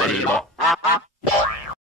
Arriba.